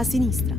A sinistra.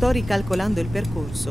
Sto ricalcolando il percorso.